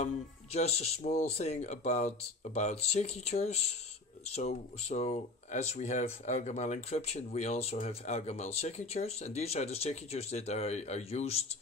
um, just a small thing about about signatures. So so as we have Elgamal encryption, we also have Elgamal signatures, and these are the signatures that are, are used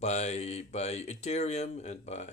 by by Ethereum and by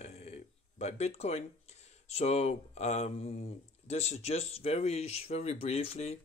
by Bitcoin. So um, this is just very very briefly.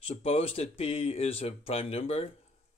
Suppose that P is a prime number.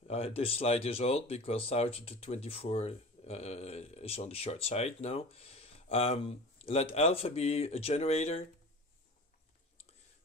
Uh, this slide is old because 1024 uh, is on the short side now. Um, let alpha be a generator.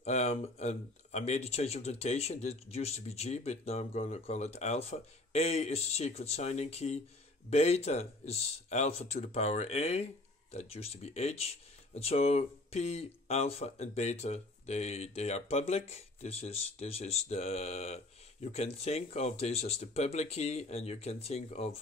Um, and I made a change of notation. This used to be G, but now I'm going to call it alpha. A is the secret signing key. Beta is alpha to the power A. That used to be H. And so P, alpha, and beta, they, they are public. This is, this is the, you can think of this as the public key, and you can think of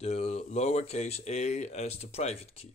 the lowercase a as the private key.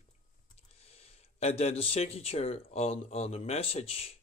And then the signature on, on a message,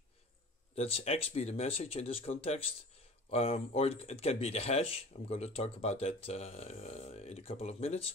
that's X be the message in this context, um, or it can be the hash. I'm going to talk about that uh, in a couple of minutes.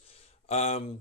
Um,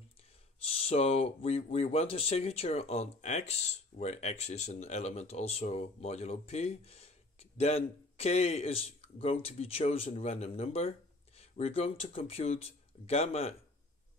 so we, we want a signature on X, where X is an element also modulo P. Then K is going to be chosen random number. We're going to compute gamma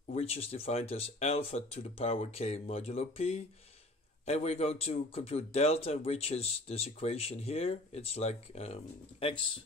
which is defined as alpha to the power k modulo p. And we're going to compute delta, which is this equation here. It's like um, x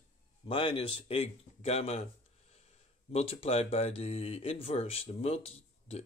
minus a gamma multiplied by the inverse, the, multi, the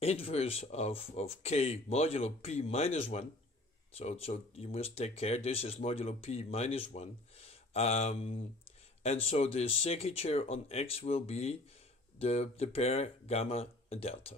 inverse of, of k modulo p minus 1. So, so you must take care. This is modulo p minus 1. Um, and so the signature on x will be the, the pair gamma and delta.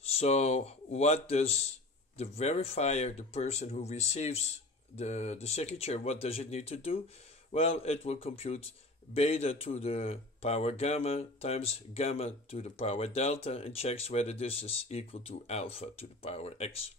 So what does the verifier, the person who receives the, the signature, what does it need to do? Well, it will compute beta to the power gamma times gamma to the power delta and checks whether this is equal to alpha to the power x.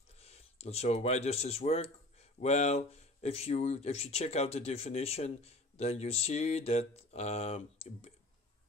And so why does this work? Well, if you if you check out the definition, then you see that um,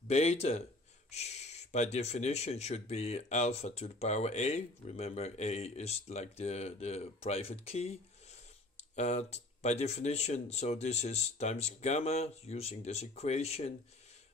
beta by definition should be alpha to the power a. Remember, a is like the, the private key. Uh, by definition, so this is times gamma using this equation.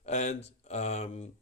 And, um,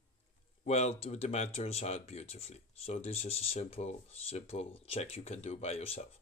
well, the, the math turns out beautifully. So this is a simple, simple check you can do by yourself.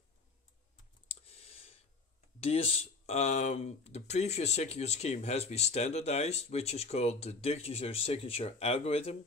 This um, the previous signature scheme has been standardized, which is called the digital signature algorithm.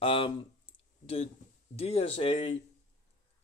Um, the DSA,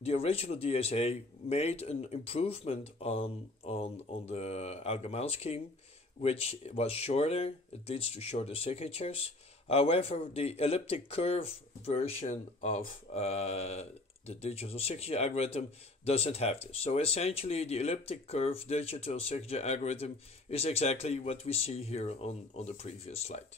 the original DSA, made an improvement on on on the Elgamal scheme, which was shorter. It leads to shorter signatures. However, the elliptic curve version of uh, the digital signature algorithm doesn't have this. So essentially, the elliptic curve digital signature algorithm is exactly what we see here on, on the previous slide.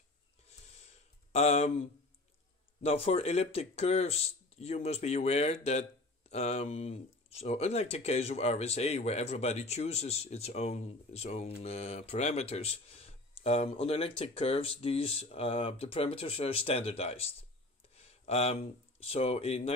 Um, now, for elliptic curves, you must be aware that, um, so unlike the case of RSA, where everybody chooses its own, its own uh, parameters, um, on elliptic curves, these uh, the parameters are standardized. Um, so in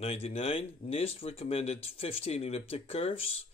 1999, NIST recommended 15 elliptic curves.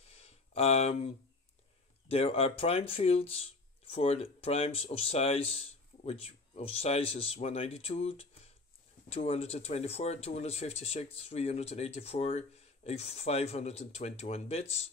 Um, there are prime fields for primes of size, which of sizes 192 224, 256, 384, a 521 bits.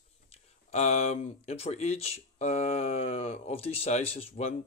Um, and for each uh, of these sizes, one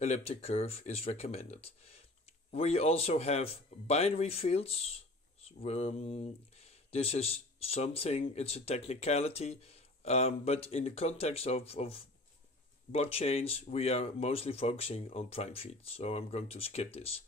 elliptic curve is recommended. We also have binary fields. Um, this is something, it's a technicality, um, but in the context of, of blockchains, we are mostly focusing on prime fields. So I'm going to skip this.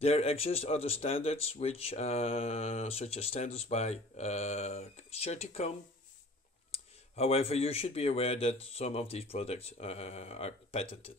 There exist other standards, which uh, such as standards by uh, Certicom. However, you should be aware that some of these products uh, are patented.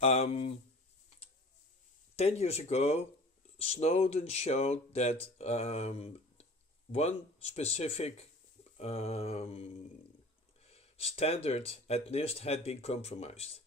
Um, Ten years ago, Snowden showed that um, one specific um, standard at NIST had been compromised.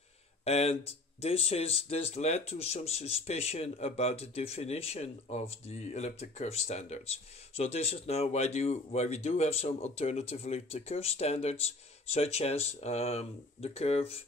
And this is this led to some suspicion about the definition of the elliptic curve standards. So this is now why do why we do have some alternative elliptic curve standards, such as um, the curve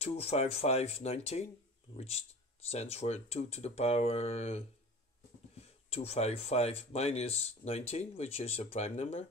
25519, which stands for 2 to the power 255 minus 19, which is a prime number.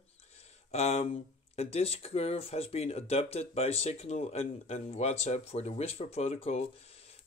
Um, and this curve has been adopted by Signal and, and WhatsApp for the Whisper protocol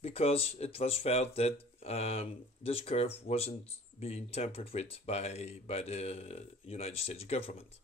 because it was felt that um, this curve wasn't being tampered with by, by the United States government.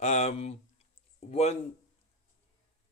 Um, one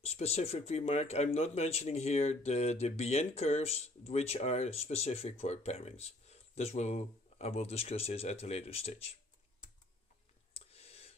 specific remark I'm not mentioning here the, the BN curves, which are specific for pairings. This will I will discuss this at a later stage.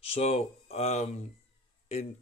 So um, in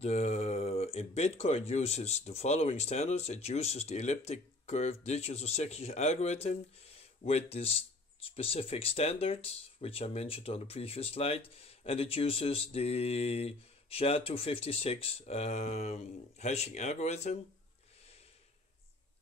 the in Bitcoin uses the following standards. It uses the elliptic curve digital signature algorithm with this specific standard, which I mentioned on the previous slide, and it uses the SHA-256 um, hashing algorithm.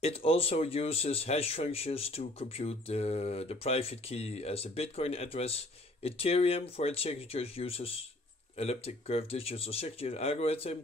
It also uses hash functions to compute the, the private key as a Bitcoin address. Ethereum, for its signatures, uses elliptic curve digital signature algorithm,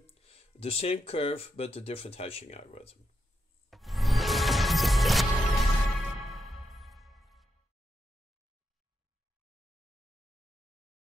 the same curve but a different hashing algorithm.